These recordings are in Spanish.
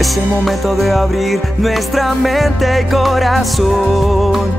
Es el momento de abrir nuestra mente y corazón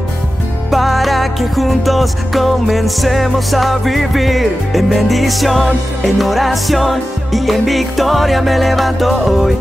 para que juntos comencemos a vivir en bendición, en oración y en victoria me levanto hoy.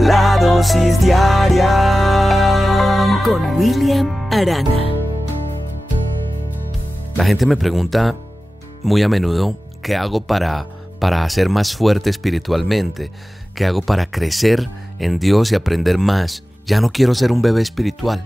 La dosis diaria con William Arana. La gente me pregunta muy a menudo qué hago para, para ser más fuerte espiritualmente, qué hago para crecer en Dios y aprender más. Ya no quiero ser un bebé espiritual,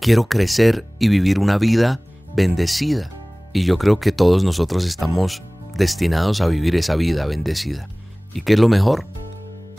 quiero crecer y vivir una vida bendecida. Y yo creo que todos nosotros estamos destinados a vivir esa vida bendecida. ¿Y qué es lo mejor?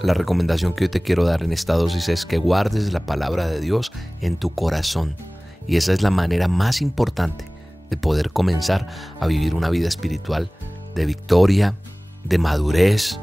La recomendación que hoy te quiero dar en esta dosis es que guardes la palabra de Dios en tu corazón. Y esa es la manera más importante de poder comenzar a vivir una vida espiritual de victoria, de madurez,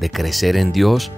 de crecer en Dios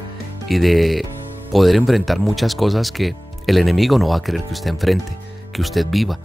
y de poder enfrentar muchas cosas que el enemigo no va a querer que usted enfrente, que usted viva.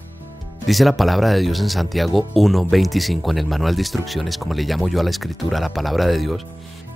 Dice la palabra de Dios en Santiago 1.25 en el manual de instrucciones, como le llamo yo a la escritura, la palabra de Dios,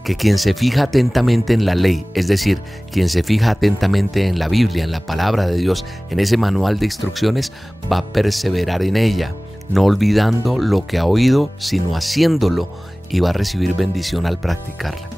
que quien se fija atentamente en la ley, es decir, quien se fija atentamente en la Biblia, en la palabra de Dios, en ese manual de instrucciones, va a perseverar en ella no olvidando lo que ha oído, sino haciéndolo y va a recibir bendición al practicarla.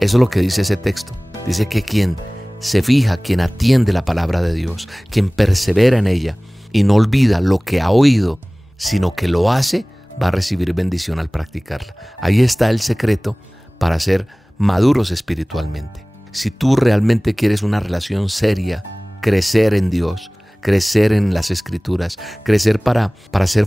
Eso es lo que dice ese texto. Dice que quien se fija, quien atiende la palabra de Dios, quien persevera en ella y no olvida lo que ha oído, sino que lo hace, va a recibir bendición al practicarla. Ahí está el secreto para ser maduros espiritualmente. Si tú realmente quieres una relación seria, crecer en Dios, crecer en las escrituras, crecer para, para ser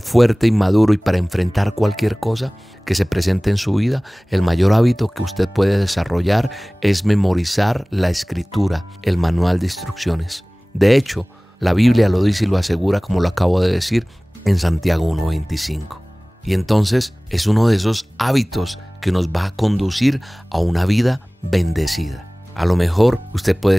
fuerte y maduro y para enfrentar cualquier cosa que se presente en su vida, el mayor hábito que usted puede desarrollar es memorizar la escritura, el manual de instrucciones. De hecho, la Biblia lo dice y lo asegura, como lo acabo de decir, en Santiago 1.25. Y entonces es uno de esos hábitos que nos va a conducir a una vida bendecida. A lo mejor usted puede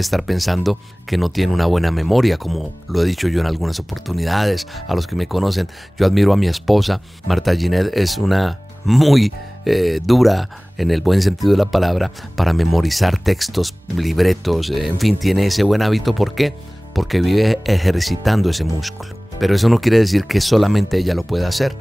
estar pensando que no tiene una buena memoria, como lo he dicho yo en algunas oportunidades. A los que me conocen, yo admiro a mi esposa. Marta Ginette es una muy eh, dura en el buen sentido de la palabra para memorizar textos, libretos, en fin, tiene ese buen hábito. ¿Por qué? Porque vive ejercitando ese músculo. Pero eso no quiere decir que solamente ella lo pueda hacer.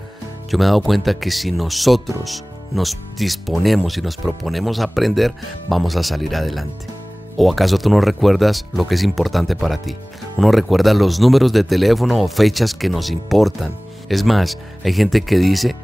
Yo me he dado cuenta que si nosotros nos disponemos y nos proponemos aprender, vamos a salir adelante. ¿O acaso tú no recuerdas lo que es importante para ti? Uno recuerda los números de teléfono o fechas que nos importan. Es más, hay gente que dice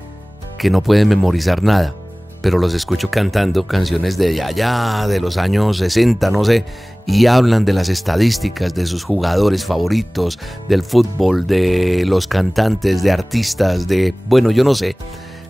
que no puede memorizar nada, pero los escucho cantando canciones de allá, de los años 60, no sé, y hablan de las estadísticas de sus jugadores favoritos, del fútbol, de los cantantes, de artistas, de, bueno, yo no sé.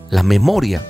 La memoria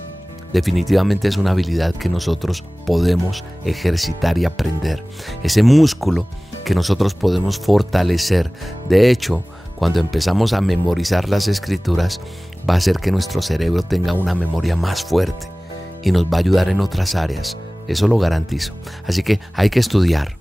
definitivamente es una habilidad que nosotros podemos ejercitar y aprender. Ese músculo que nosotros podemos fortalecer. De hecho, cuando empezamos a memorizar las escrituras, va a hacer que nuestro cerebro tenga una memoria más fuerte y nos va a ayudar en otras áreas. Eso lo garantizo. Así que hay que estudiar,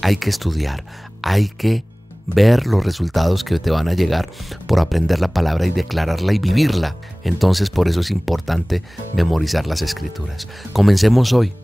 hay que estudiar, hay que ver los resultados que te van a llegar por aprender la palabra y declararla y vivirla. Entonces por eso es importante memorizar las escrituras. Comencemos hoy.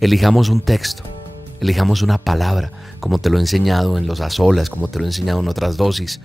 Elijamos un texto. Elijamos una palabra, como te lo he enseñado en los azolas, como te lo he enseñado en otras dosis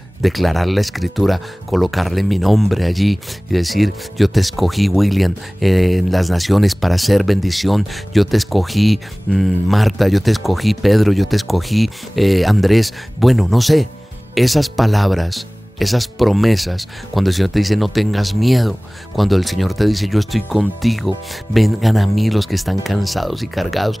declarar la escritura, colocarle mi nombre allí y decir, yo te escogí, William, en las naciones para hacer bendición, yo te escogí, mm, Marta, yo te escogí, Pedro, yo te escogí, eh, Andrés, bueno, no sé, esas palabras. Esas promesas, cuando el Señor te dice no tengas miedo, cuando el Señor te dice yo estoy contigo, vengan a mí los que están cansados y cargados,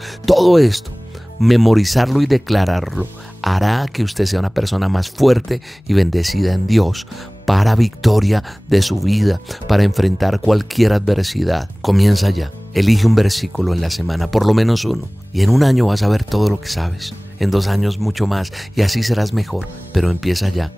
todo esto, memorizarlo y declararlo hará que usted sea una persona más fuerte y bendecida en Dios para victoria de su vida, para enfrentar cualquier adversidad. Comienza ya. Elige un versículo en la semana, por lo menos uno. Y en un año vas a ver todo lo que sabes. En dos años mucho más. Y así serás mejor. Pero empieza ya.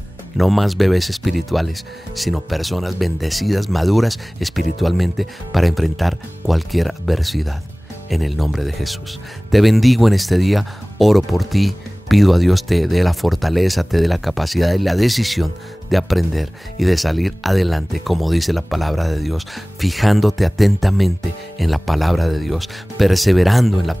No más bebés espirituales, sino personas bendecidas, maduras espiritualmente para enfrentar cualquier adversidad. En el nombre de Jesús. Te bendigo en este día. Oro por ti pido a Dios te dé la fortaleza, te dé la capacidad y la decisión de aprender y de salir adelante, como dice la palabra de Dios, fijándote atentamente en la palabra de Dios, perseverando en la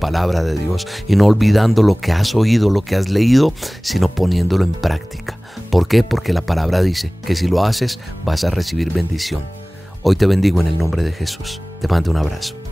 palabra de Dios y no olvidando lo que has oído, lo que has leído, sino poniéndolo en práctica. ¿Por qué? Porque la palabra dice que si lo haces vas a recibir bendición. Hoy te bendigo en el nombre de Jesús. Te mando un abrazo.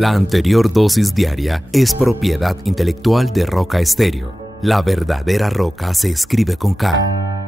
La anterior dosis diaria es propiedad intelectual de Roca Estéreo. La verdadera roca se escribe con K.